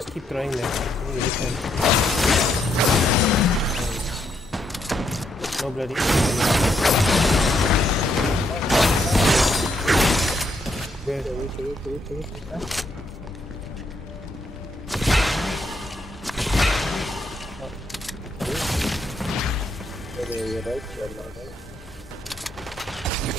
Just keep hit them. No bloody. Good.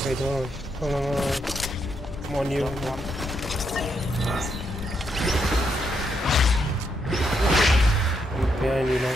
Wait, hold on. Hold on, on. Come on, you. Behind you now.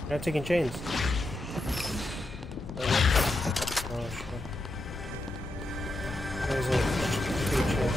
You're not taking chains. Oh, shit. There's a creature.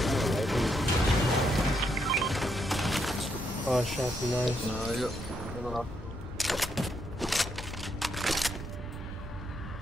Oh, shot, nice. No, you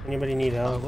Anybody need help?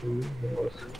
Shooting nothing.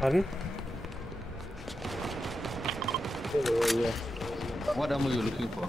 Pardon? What ammo you looking for?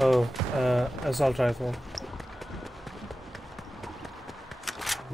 Oh, uh, assault rifle.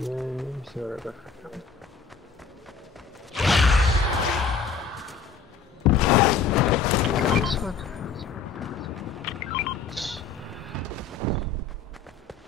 Yeah, sure. I got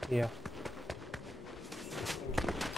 Yeah.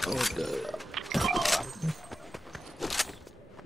Okay.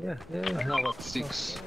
Yeah, I yeah. have about six.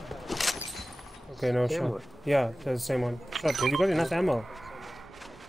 Okay, no Same shot. one. Yeah, that's the same one. Shot. Have you got enough ammo?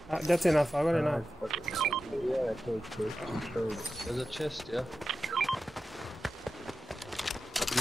Uh, that's enough. I got enough. Yeah, I told you. So There's a chest, yeah?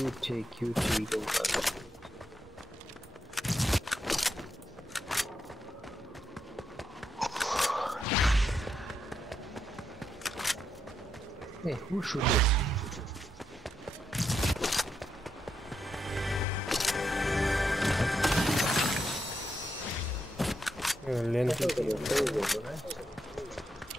you take, you take. Hey, who should it?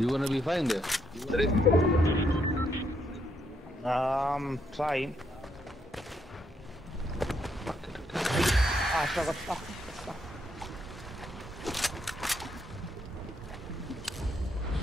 You gonna be fine there? Um, trying. Ah, I got stuck.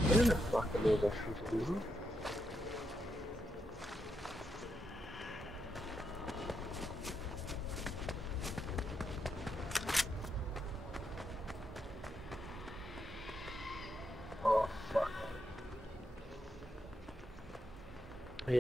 Where the fuck are those shooting?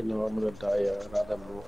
No, I'm gonna die, uh, rather move.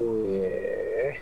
Oh yeah.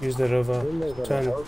Use the river. When they gonna Turn. help?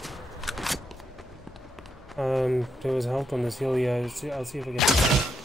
Um, there was health on this hill. Yeah, I'll see, if I get.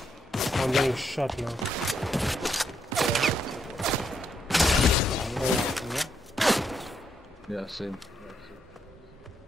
Oh, I'm getting shot now. Yeah, same.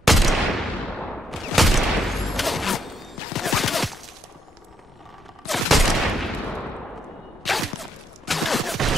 Yeah,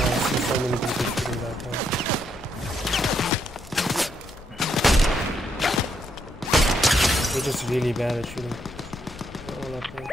I see so many people shooting back now. They're just really bad at shooting. They're all up there.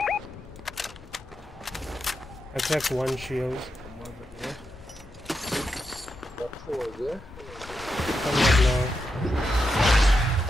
Cracked one shield. Now.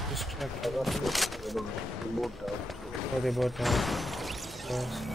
Just check. I got it. Remote down. Oh, they both. Oh.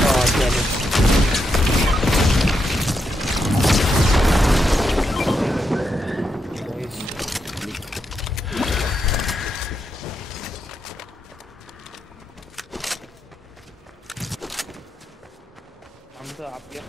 Oh, damn it. Nice. I'm the up here.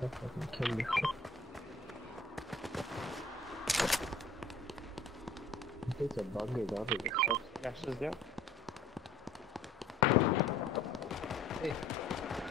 That fucking killed me. It's a bug is out of the stuff. Gas is.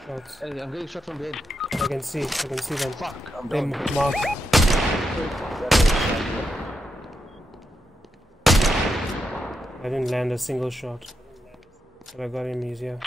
Shots. Hey, I'm getting shot from behind. I can see. I can see them. Fuck, I'm They down. mark. I didn't land a single shot. But I got him easier.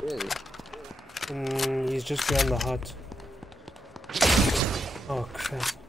Really? Mm, he's just behind the hut. Oh crap.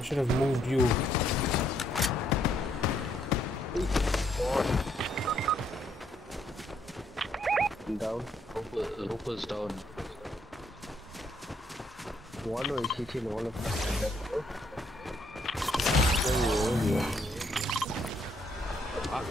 I should have moved you. Down. Hooper, uh, Hooper's down. One was hitting all of us. Oh, yeah, yeah.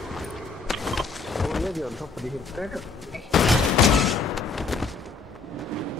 Oh, yeah, they're on top of the hill. Right up.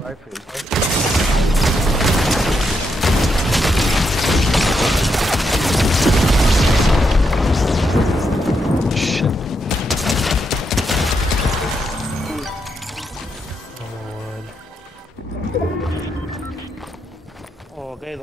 Rifle. Shit.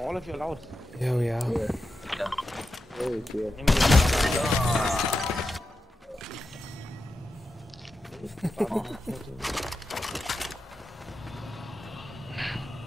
All of you are out. Yeah, we are. Very clear. Let me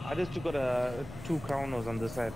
I just took out uh, two counters on this side.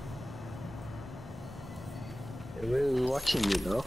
We're watching you know,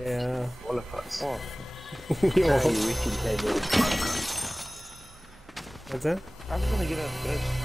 Yeah. all of us. Oh, we Hey, all. we can tell you. What's that? I'm just gonna get a bridge.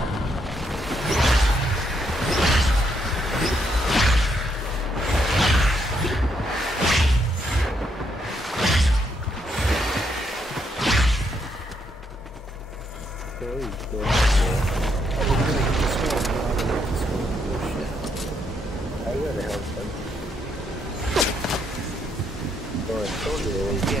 Oh,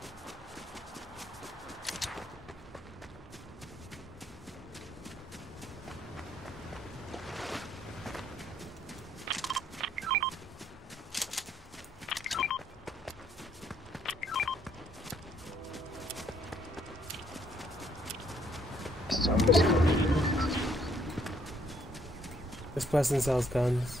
person sells guns.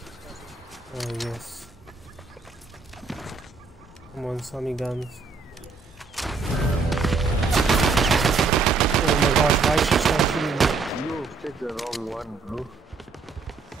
Oh yes. Come on, sell me guns. Oh my gosh, why is she so shooting me? You picked the wrong one, bro.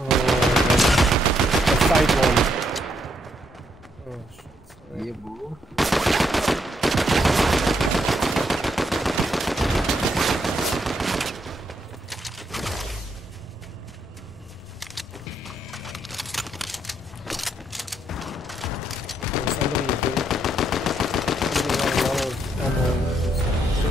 Oh, the, the fight one. Oh shit. sorry. Yeah, bro.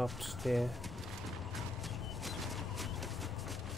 Dropped there.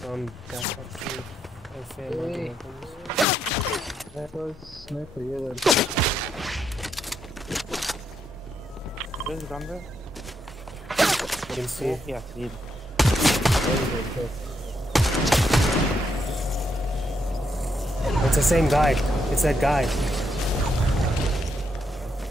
Some backup to a fair amount Hey. of weapons. That was sniper, yeah. That Where's the gun there? You can see. Yeah, see. It's the same guy. It's that guy.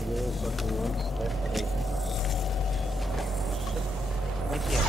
there was fucking one sniper. Right here.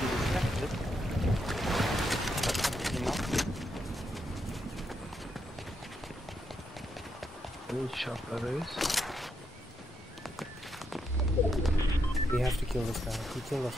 He distracted. Him up. Which chopper is? We have to kill this guy. He killed us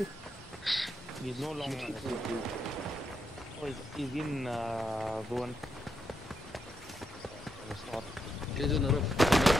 all. He's no longer. Oh, he's, he's in uh, zone. Resort. He's on the roof.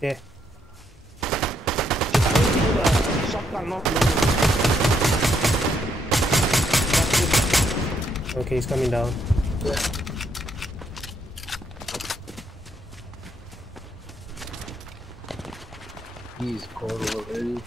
There. Okay, he's coming down. Yeah. He's cold already.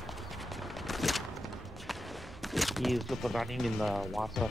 He's running in the water.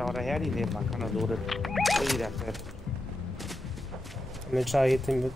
Of loaded. Maybe that's it. I'm gonna try hit him, with...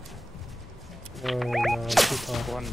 Oh no, too far. One.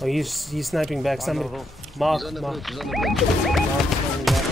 Oh, he's he's sniping back. Somebody, Mark, Mark, He's on the Mark, bridge, he's on the bridge. Mark,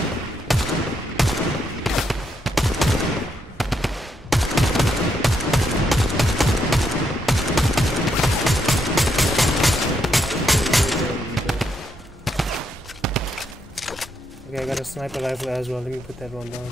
sniper rifle as well. Let me put that one down.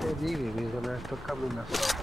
Hey, leave him. He's gonna have to come us.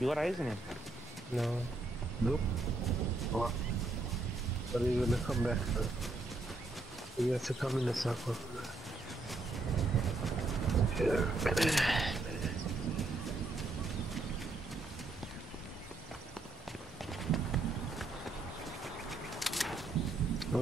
You got eyes in him? No. Nope. What? But he's gonna come back first. He has to come in the circle.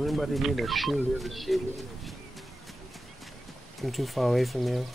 Anybody need a shield? There's a shield. I'm too far away from you.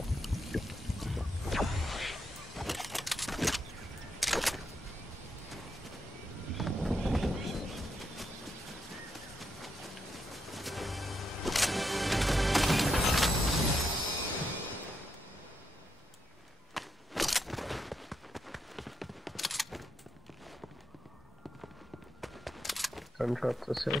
Gunshot to say.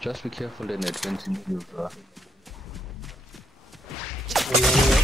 Just be careful in that fencing field, bro.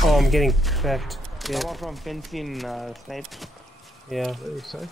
Oh, I'm getting cracked. Yeah, Someone from fencing uh, snipe. yeah. What you say?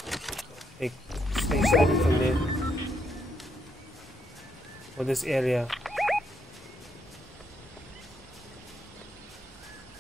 Stay, stay sniping from there. For this area.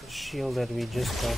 The shield that we just got.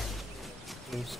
is.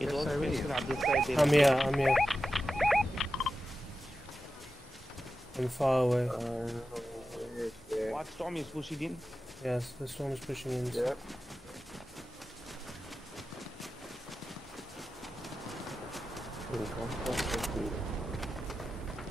It Yes, was I will. fencing on this side. there. I'm here, I'm here. I'm far away. Uh, yeah. What storm is pushing in? Yes, the storm is pushing in. Yeah.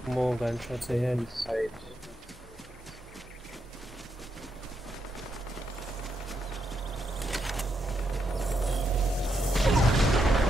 More gunshots ahead. Inside.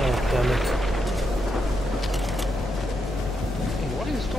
Oh, damn it.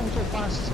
Why so fast?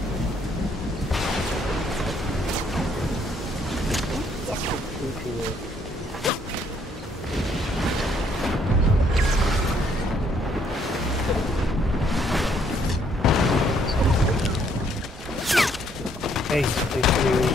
Hey, they shooting me.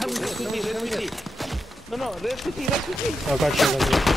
Red city, red city. No, no, red city, Oh, got you, got you.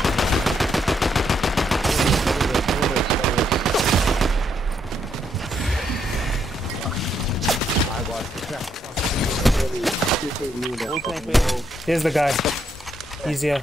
Here's the guy. He's here.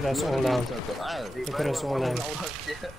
put us all down. They put us all down.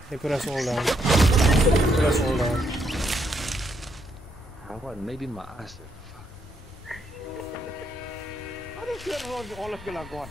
They put us all down. They put us all down. How about maybe my ass? How did you all of you are gone?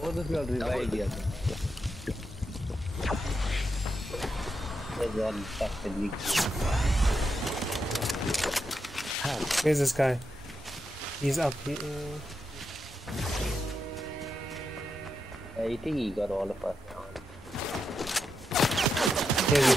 All of you are revived here. They're all. Where's this guy? He's up here. I think he got all of us Here's he.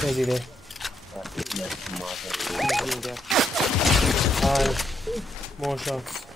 Where's there? Being there. Ah, more shots.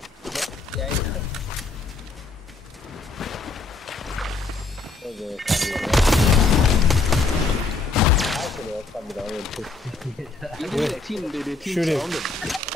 Even that team, the, the team Shoot him.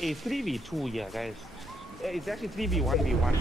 Surrounded. It's 3v2 yeah guys. Uh, It's actually 3v1v1.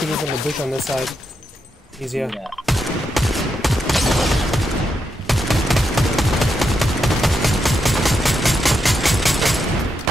Shoot from the bush on this side. Easier.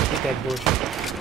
Hit that bush.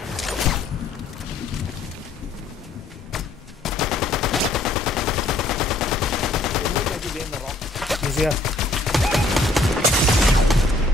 Easier.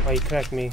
Oh, he cracked me.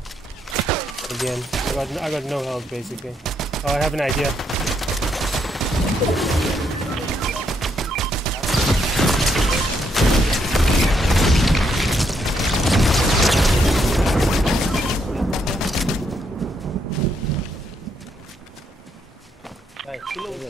Again. I got, I got no health basically. Oh, I have an idea.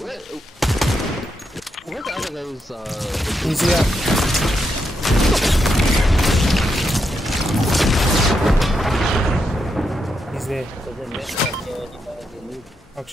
Where, where the other guys? Uh, Easier.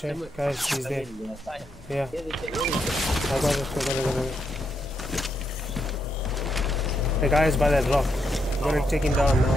Akshay, guys, he's there. Yeah. I got it, I got it, I got it. The guy is by that rock. I'm gonna take him down now.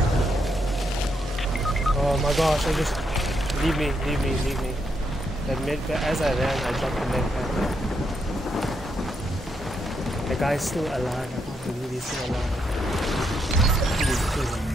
Oh my gosh, I just... Leave me, leave me, leave me. That mid, as I ran, I dropped the med pack. The guy's still alive. I can't believe he's still alive. He's killing.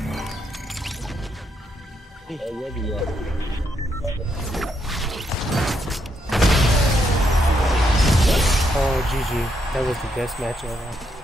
Oh, GG. That was the best match ever.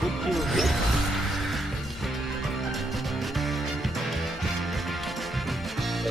Good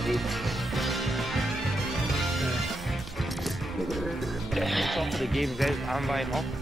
kill. That's all for the game guys. I'm buying off.